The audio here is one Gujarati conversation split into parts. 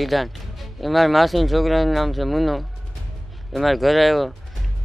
વિધાન એ મારા માસીના છોકરાનું નામ છે મુનો એ મારા ઘરે આવ્યો.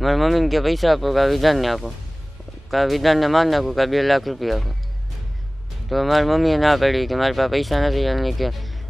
મારા મમ્મીને કે પૈસા આપો કાં વિધાનને આપો. કાં વિધાનને માર નાખો કાં બે લાખ રૂપિયા આપો. તો મારી મમ્મીએ ના પાડી કે મારી પાસે પૈસા નથી અને કે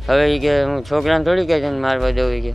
હવે એ કે હું છોકરાને થોડી કહે છે ને મારવા દઉં કે.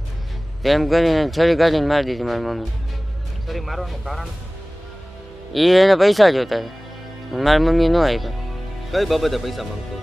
તો એમ કરીને છરી કાઢીને મારી દીધી મારી મમ્મી. મારવાનું કારણ એ એને પૈસા જોતા હતા મારી મમ્મી ન આપ્યા. કઈ બાબતે પૈસા માંગતો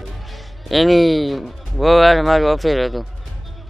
એની બહુ વાર મારું અફેર હતું.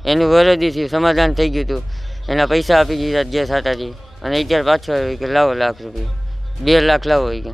એનું વરદી થયું સમાધાન થઈ ગયું હતું. એના પૈસા આપી દીધા જે સાટાથી અને અત્યારે પાછો આવ્યો કે લાવો લાખ રૂપિયા. બે લાખ લાવો એ કે.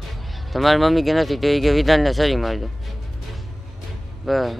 મારી મમ્મી કે નથી, તો એ કે વિધાનને સરી મારજો.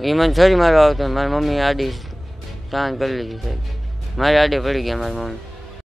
એ મને સરી મારવા આવતો મારી મમ્મી આડી શાંત કરી લીધી સાહેબ મારી આડે પડી ગયા મારી મમ્મી.